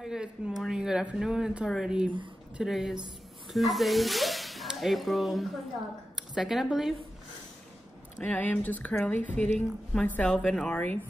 Hi guys, good morning, good afternoon. It's already, today is Tuesday, April 2nd, I believe. And I am just currently feeding myself and Ari.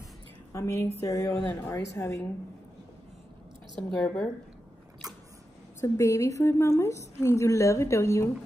I'm eating cereal and then Ari's having some Gerber. Some baby food, mamas. You love it, don't you?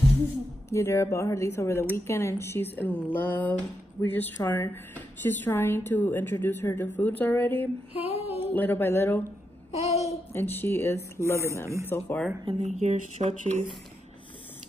yeah, there bought her these over the weekend and she's in love. We're just trying, she's trying to introduce her to foods already. Hey. Little by little Hey. and she is loving them so far. And then here's Chochi.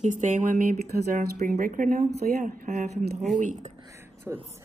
He's staying with me because they're on spring break right now. So yeah, I have him the whole week. So it's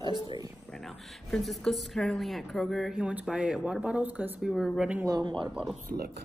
us three right now. Francisco's currently at Kroger. He went to buy water bottles because we were running low on water bottles. Look,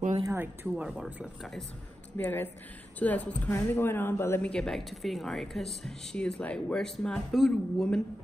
we only had like two water bottles left, guys. Yeah, guys. So that's what's currently going on. But let me get back to feeding Ari because she is like, "Where's my food, woman?"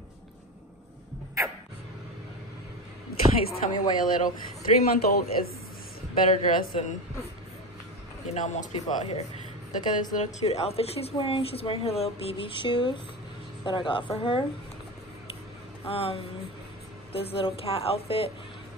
guys tell me why a little. Three month old is better dressed than you know most people out here. Look at this little cute outfit she's wearing. She's wearing her little bb shoes that i got for her. Um this little cat outfit.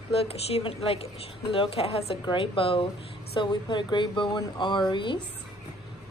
Look she even like little cat has a gray bow. So we put a gray bow on ari's.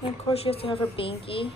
And of course she has to have her binky.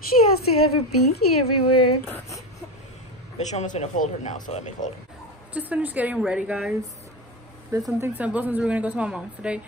She has to have her binky everywhere. But she almost to hold her now so let me hold her just finished getting ready guys. There's something simple since we're gonna go to my mom's today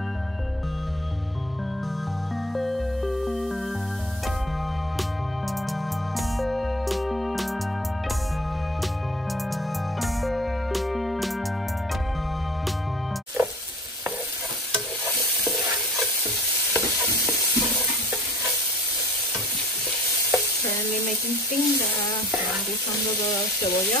usando the cebolla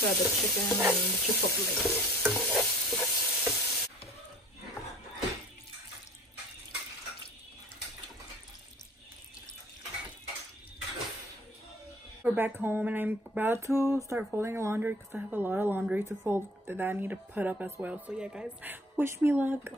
to add the chicken and the chipotle We're back home and I'm about to start folding the laundry because I have a lot of laundry to fold that I need to put up as well. So yeah guys, wish me luck.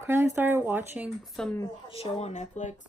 Currently started watching some show on Netflix.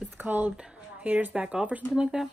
It's called Haters Back Off or something like that.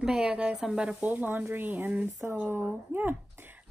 But yeah guys, I'm about to fold laundry and so yeah.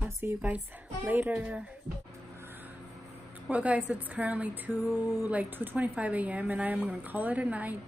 I'll see you guys later. Well guys, it's currently 2 like 2:25 a.m. and I am gonna call it a night.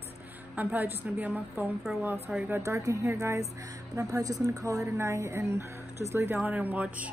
I'm probably just gonna be on my phone for a while. Sorry, it got dark in here, guys. But I'm probably just gonna call it a night and just lay down and watch,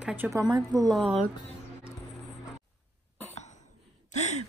catch up on my vlogs.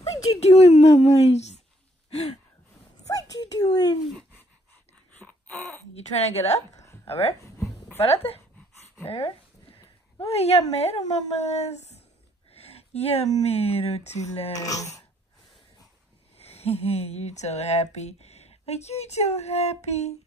What you doing, mamas? You doing? You trying to get up? A ver, párate. A ver. Ya mero, mamás. Ya mero, chula. You're so happy. Are you so happy?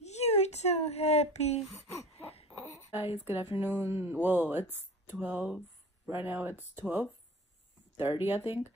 You're so happy. Guys, good afternoon. Well, it's 12. Right now it's 12.30, I think.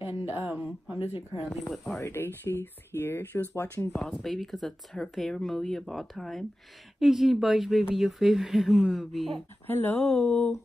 And um, I'm just here currently with Ari Day. She's here. She was watching Boss Baby because that's her favorite movie of all time. Is she Boss Baby your favorite movie? Hello.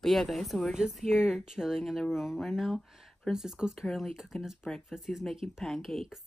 But yeah, guys, so we're just here chilling in the room right now. Francisco's currently cooking his breakfast. He's making pancakes,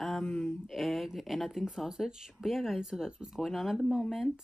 um, egg, and I think sausage. But yeah, guys, so that's what's going on at the moment.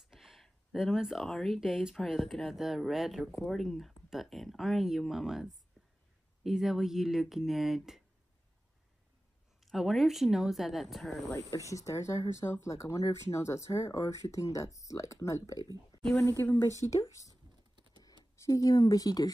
Then Miss Ari Day is probably looking at the red recording button. Aren't you, mamas? Is that what you looking at? I wonder if she knows that that's her, like, or she stares at herself. Like, I wonder if she knows that's her, or if she thinks that's, like, another baby. You want to give him besitos? She give him besitos.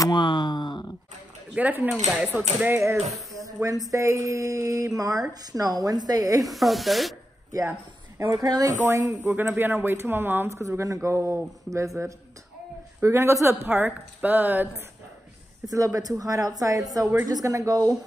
Mwah. Good afternoon, guys. So today is Wednesday, March. No, Wednesday, April 3rd. Yeah. And we're currently going, we're going to be on our way to my mom's because we're going to go visit. We're going to go to the park, but it's a little bit too hot outside. So we're just gonna go.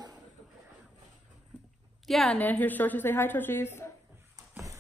Yeah, and then here's Chochi. Say hi, Chochis.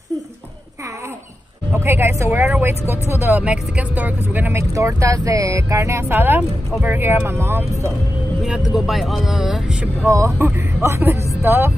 Okay guys, so we're on our way to go to the Mexican store because we're gonna make tortas de carne asada over here at my mom's. So we have to go buy all the all, all the stuff.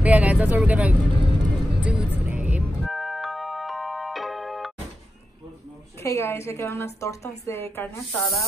But yeah guys, that's what we're gonna do today. Okay guys, We're gonna las tortas de carne asada.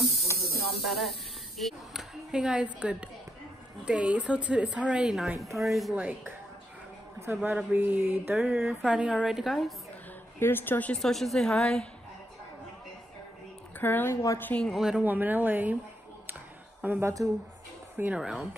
You know, I'm Hey guys, good day. So to, it's already night. It's already like it's about to be third Friday already, guys. Here's Joshi. Joshi, say hi. Currently watching Little Woman LA. I'm about to clean around.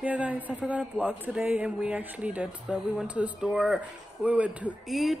Yeah, guys, I forgot to vlog today, and we actually did stuff. We went to the store. We went to eat.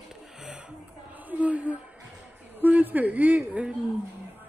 we went to eat, and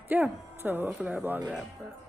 yeah. So I forgot to vlog that. But.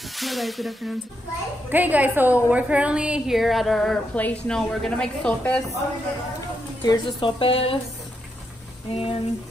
Hello guys, good afternoon. Okay guys, so we're currently here at our place. No, we're gonna make sopes. Here's the sopes. And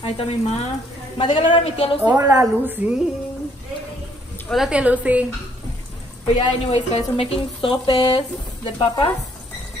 ahí está mi mamá. Ma, dígale a mi tía Lucy. Hola, Lucy. Hola tía Lucy. But yeah, anyways guys, we're making sopes de papas.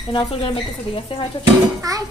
And also we're gonna make quesadillas. Say hi, Chachi. Hi.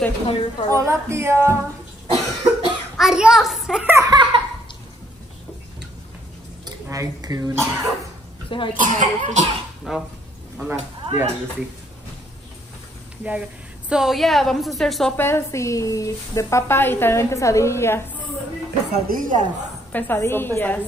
Say hi, Ricardo. Hola, tía. Adiós. Hi, cootie. Say hi to my Lucy. No, I'm not. Yeah, Lucy. Yeah. So yeah, vamos a hacer sopes y de papa y también quesadillas. Son Pesadillas. pesadillas.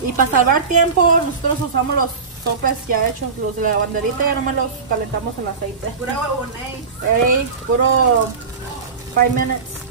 Y para salvar tiempo, nosotros usamos los sopes ya hechos, los de la banderita, ya nomás los calentamos en aceite. Pura Ey, puro 5 minutes.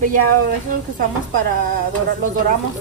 Ya, es lo que usamos para dorar, los doramos.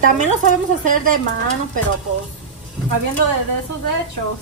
También lo sabemos hacer de mano, pero pues, habiendo de, de esos hechos.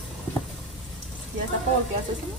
Ya está por que haces, ¿no?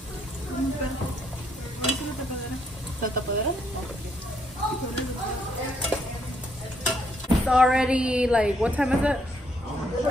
¿La tapadera? It's already like what time is it?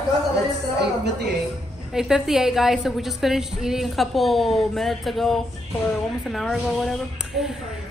It's 8.58. 8:58, guys. So we just finished eating a couple minutes ago, or almost an hour ago, whatever.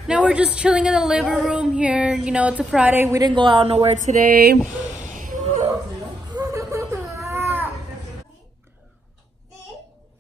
Now we're just chilling in the living room here. You know, it's a Friday. We didn't go out nowhere today.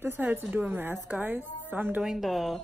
Decided to do a mask, guys. So I'm doing the.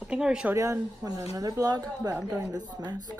I think I already showed you on, on another vlog, but I'm doing this mask.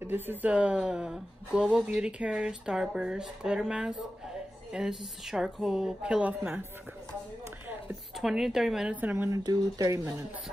This is a Global Beauty Care Starburst glitter mask, and this is a charcoal peel off mask. It's 20 to 30 minutes, and I'm gonna do 30 minutes.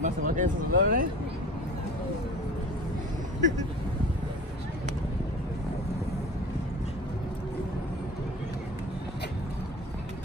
¿No se va a celular, eh?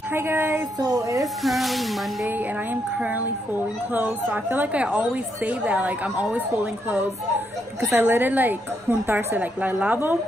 Hi guys, so it is currently Monday and I am currently folding clothes. So I feel like I always say that, like I'm always folding clothes because I let it like juntarse, like la lavo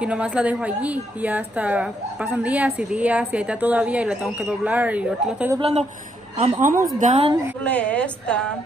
y nomás la dejo allí y hasta pasan días y días y ahí está todavía y la tengo que doblar y ahorita la estoy doblando. I'm almost done. Esta.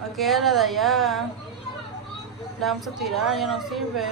Aquella la de allá. La vamos a tirar, ya no sirve.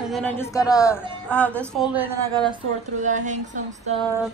And then I just gotta have this folder and then I gotta sort through that, hang some stuff.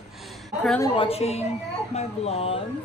I'm currently watching my vlog.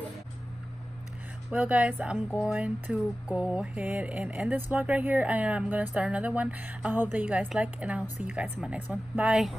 Well guys, I'm going to go ahead and end this vlog right here and I'm gonna start another one. I hope that you guys like and I'll see you guys in my next one. Bye.